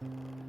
thank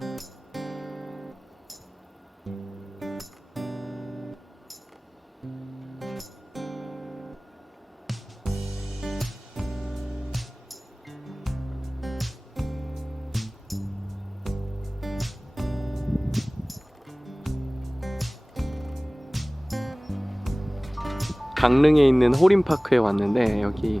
강릉에 있는 호림파크에 왔는데 여기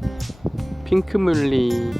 핑크뮬리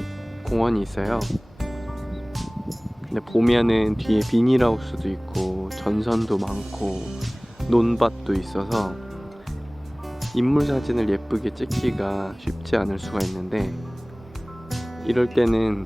공원이 있어요. 근데 보면은 뒤에 비닐하우스도 있고 전선도 많고 논밭도 있어서 인물 사진을 예쁘게 찍기가 쉽지 않을 수가 있는데 이럴 때는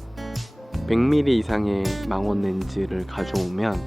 100mm 이상의 망원 렌즈를 가져오면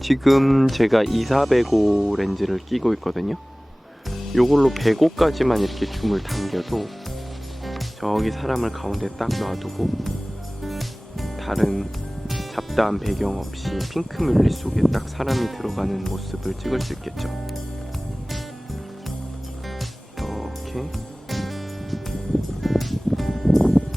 지금 제가 2405 렌즈를 끼고 있거든요. 요걸로 105까지만 이렇게 줌을 당겨도 저기 사람을 가운데 딱 놔두고 다른 잡다한 배경 없이 핑크뮬리 속에 딱 사람이 들어가는 모습을 찍을 수 있겠죠. 이렇게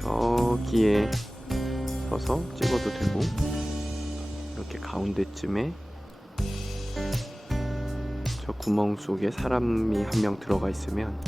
저기에 서서 찍어도 되고 이렇게 가운데쯤에 저 구멍 속에 사람이 한 명 들어가 있으면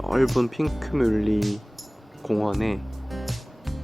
넓은 핑크뮬리 공원에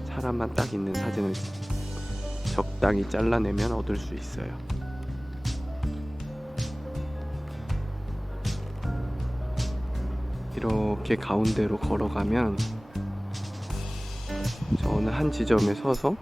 사람만 딱 있는 사진을 적당히 잘라내면 얻을 수 있어요. 이렇게 가운데로 걸어가면 저 어느 한 지점에 서서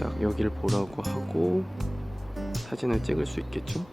딱 여기를 보라고 하고 사진을 찍을 수 있겠죠?